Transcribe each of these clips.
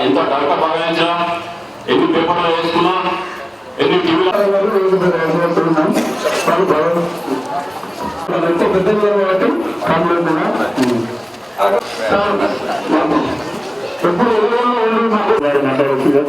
ఎంత డాక్టర్ భావించినా ఎన్ని పేపర్లు వేసుకున్నా? ఎన్ని టీవీలో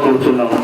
కూర్చున్నాము.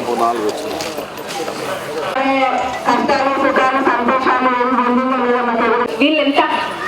కష్టాలు సుఖాలు సంతోషాలు పొందిందో లేదో మాకు ఎవరు వీళ్ళెంత?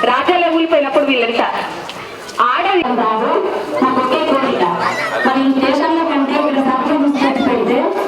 రాజ్యాలే ఇచ్చేసి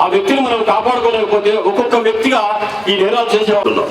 ఆ వ్యక్తిని మనం కాపాడుకోలేకపోతే ఒక్కొక్క వ్యక్తిగా ఈ నేరాలు చేసేవాళ్ళు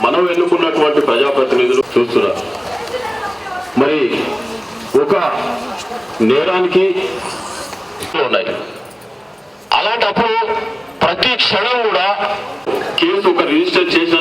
మనం ఎన్నుకున్నటువంటి ప్రజాప్రతినిధులు చూస్తున్నారు. మరి ఒక నేరానికి ఉన్నాయి. అలాంటప్పుడు ప్రతి క్షణం కూడా కేసు ఒక రిజిస్టర్ చేసి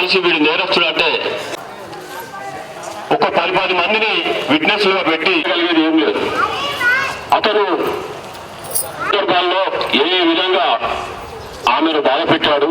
కలిసి వీడు నేరస్తుడు అంటే ఒక పది పది మందిని విట్నెస్గా పెట్టి కలిగేది ఏం లేదు. అతను సందర్భాల్లో ఏ ఏ విధంగా ఆమెను బాధ పెట్టాడు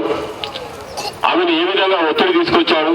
ఆమెను ఏ విధంగా ఒత్తిడి తీసుకొచ్చాడు